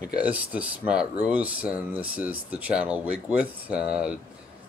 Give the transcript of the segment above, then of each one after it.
Hey guys, this is Matt Rose, and this is the channel Wigwith. Uh,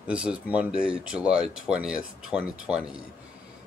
this is Monday, July 20th, 2020.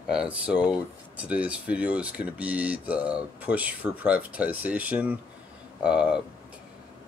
Uh, so today's video is going to be the push for privatization. Uh,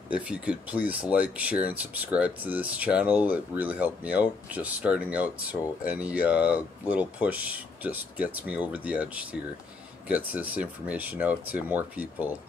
if you could please like, share, and subscribe to this channel, it really helped me out. Just starting out, so any uh, little push just gets me over the edge here, gets this information out to more people.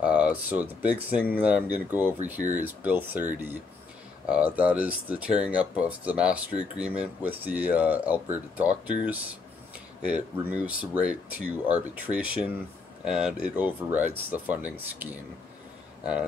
Uh, so the big thing that I'm going to go over here is Bill 30. Uh, that is the tearing up of the master agreement with the uh, Alberta doctors. It removes the right to arbitration and it overrides the funding scheme.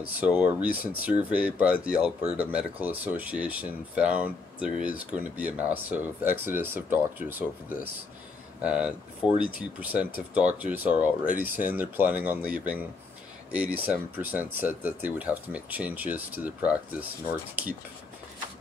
So a recent survey by the Alberta Medical Association found there is going to be a massive exodus of doctors over this. 42% of doctors are already saying they're planning on leaving 87% said that they would have to make changes to their practice in order to keep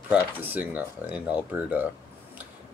practicing uh, in Alberta.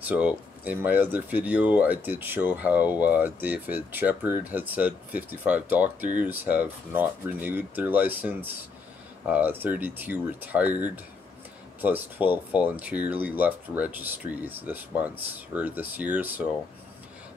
So in my other video I did show how uh, David Shepherd had said 55 doctors have not renewed their license, uh, 32 retired, plus 12 voluntarily left registries this month or this year so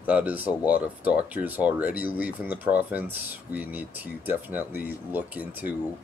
that is a lot of doctors already leaving the province. We need to definitely look into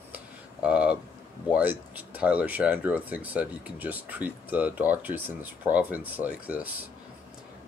uh, why Tyler Shandro thinks that he can just treat the doctors in this province like this.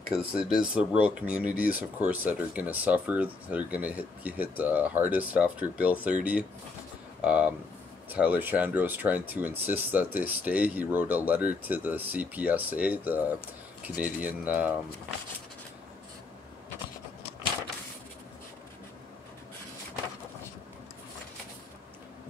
Because it is the rural communities, of course, that are going to suffer. They're going to hit, hit the hardest after Bill 30. Um, Tyler Shandro is trying to insist that they stay. He wrote a letter to the CPSA, the Canadian um,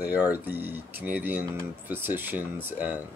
They are the Canadian Physicians and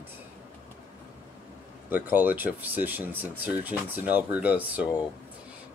the College of Physicians and Surgeons in Alberta. So,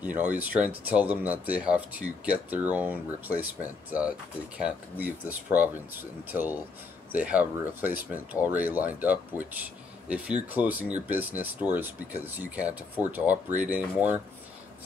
you know, he's trying to tell them that they have to get their own replacement, that they can't leave this province until they have a replacement already lined up, which if you're closing your business doors because you can't afford to operate anymore,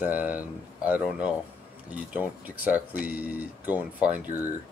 then I don't know. You don't exactly go and find your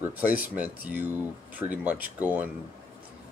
replacement, you pretty much go and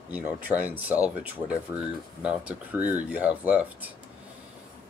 you know try and salvage whatever amount of career you have left.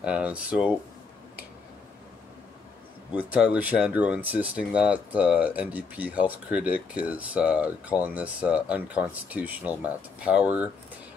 Uh, so with Tyler Shandro insisting that, uh, NDP health critic is uh, calling this uh, unconstitutional amount of power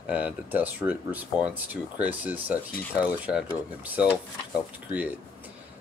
and a desperate response to a crisis that he, Tyler Shandro himself, helped create.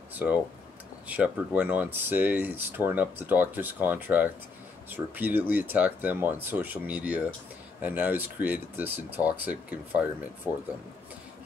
So Shepherd went on to say he's torn up the doctor's contract He's repeatedly attacked them on social media, and now he's created this toxic environment for them.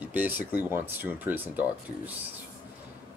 He basically wants to imprison doctors.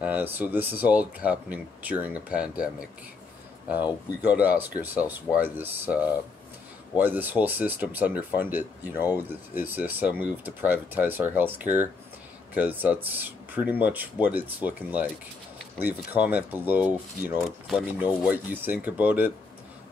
Uh, so this is all happening during a pandemic. Uh, we got to ask ourselves why this uh, why this whole system's underfunded. You know, is this a move to privatize our healthcare? Because that's pretty much what it's looking like. Leave a comment below. You know, let me know what you think about it.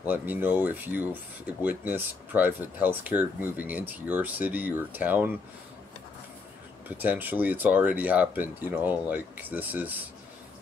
Let me know if you've witnessed private healthcare moving into your city or town. Potentially, it's already happened. You know, like this is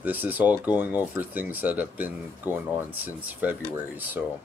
this is all going over things that have been going on since February. So,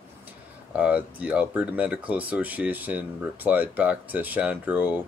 uh, the Alberta Medical Association replied back to Shandro.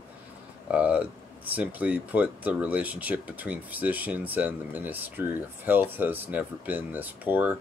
Uh, simply put, the relationship between physicians and the Ministry of Health has never been this poor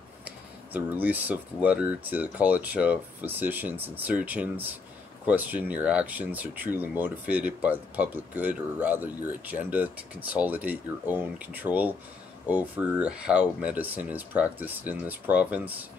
the release of the letter to the College of Physicians and Surgeons question your actions are truly motivated by the public good or rather your agenda to consolidate your own control over how medicine is practiced in this province,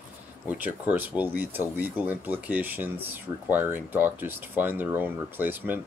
which of course will lead to legal implications requiring doctors to find their own replacement.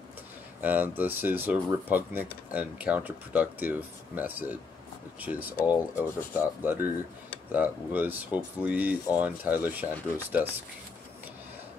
And this is a repugnant and counterproductive method, which is all out of that letter that was hopefully on Tyler Shandro's desk.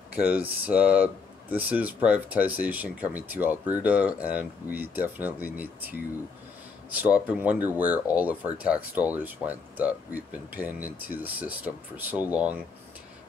Because uh, this is privatization coming to Alberta, and we definitely need to stop and wonder where all of our tax dollars went that we've been paying into the system for so long.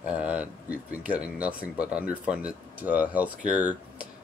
And we've been getting nothing but underfunded uh, healthcare.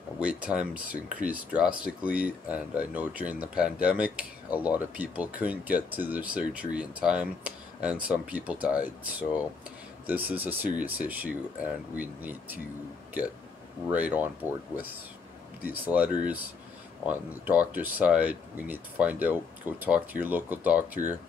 Wait times increased drastically, and I know during the pandemic, a lot of people couldn't get to their surgery in time and some people died. So this is a serious issue, and we need to get right on board with these letters. On the doctor's side, we need to find out. Go talk to your local doctor.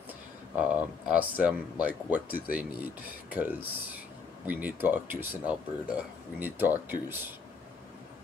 Um, ask them like what do they need because we need doctors in Alberta. We need doctors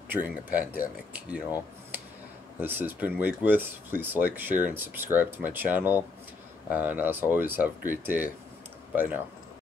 during a pandemic. You know. This has been Wigwith. Please like, share, and subscribe to my channel. And as always, have a great day. Bye now.